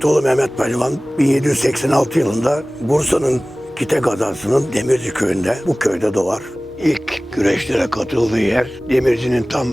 Softoğlu Mehmet Pehlivan 1786 yılında Bursa'nın Kite kazasının Demirci köyünde, bu köyde doğar. İlk güreşlere katıldığı yer Demirci'nin tam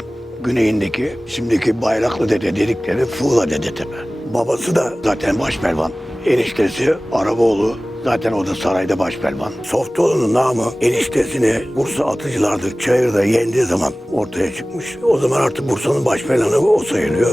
güneyindeki, şimdiki Bayraklı Dede dedikleri Fuğla Dede Tepe. Babası da zaten başpelvan. Eniştesi Araboğlu Zaten o da sarayda başpelvan. Softoğlu'nun namı eniştesini Bursa atıcılardı çayırda yendiği zaman ortaya çıkmış. O zaman artık Bursa'nın başpelvanı o sayılıyor.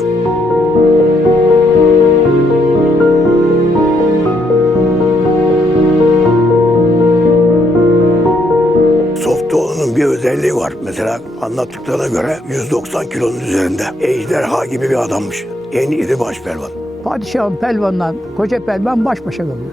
Softoğlu'nun bir özelliği var. Mesela anlattıklarına göre 190 kilonun üzerinde. Ejderha gibi bir adammış. En iri başpelvan. Padişahın pelvanla koca pelvan baş başa kalıyor.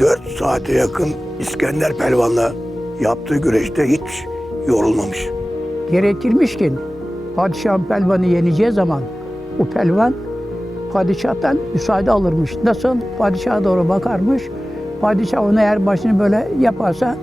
4 saate yakın İskender Pelvan'la yaptığı güreşte hiç yorulmamış. Gerekirmiş ki padişahın pelvanı yeneceği zaman o pelvan padişahtan müsaade alırmış. Nasıl? Padişaha doğru bakarmış. Padişah onu eğer başını böyle yaparsa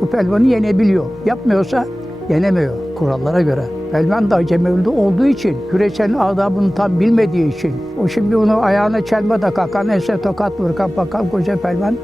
bu pelvanı yenebiliyor. Yapmıyorsa yenemiyor kurallara göre. Pelvan da acemevli olduğu için, güreşenin adabını tam bilmediği için, o şimdi onu ayağına çelme takar, kanese tokat vurur, bakan koca pelvan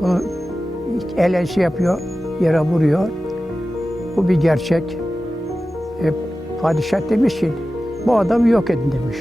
bunu el ensi yapıyor, yere vuruyor. Bu bir gerçek. E, padişah demiş ki, bu adamı yok edin demiş.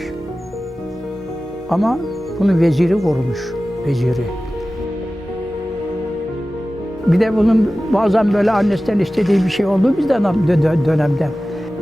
Ama bunu veziri vurmuş, veziri. Bir de bunun bazen böyle annesinden istediği bir şey oldu bizden dö- dönemde.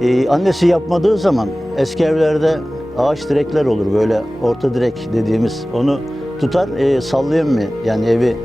Ee, annesi yapmadığı zaman eski evlerde ağaç direkler olur böyle orta direk dediğimiz. Onu tutar e, sallayayım mı? Yani evi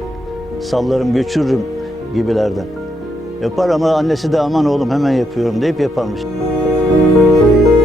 sallarım göçürürüm gibilerden. Yapar ama annesi de aman oğlum hemen yapıyorum deyip yaparmış. Sohtoğlu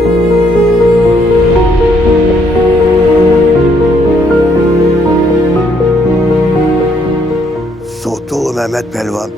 Mehmet Pelvan,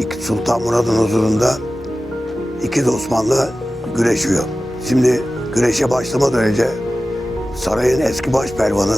iki Sultan Murad'ın huzurunda ikiz Osmanlı güreşiyor. Şimdi güreşe başlamadan önce sarayın eski başpelvanı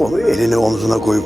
onu elini omzuna koyup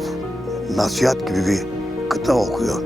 nasihat gibi bir kıta okuyor.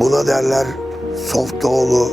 Buna derler Softoğlu,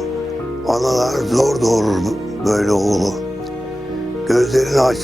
analar zor doğurur böyle oğlu. Gözlerini aç,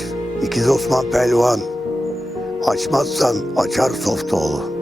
ikiz Osman Pelvan. Açmazsan açar Softoğlu.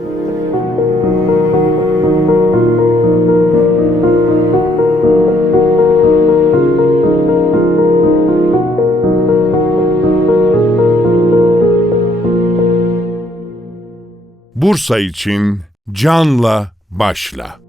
Bursa için canla başla.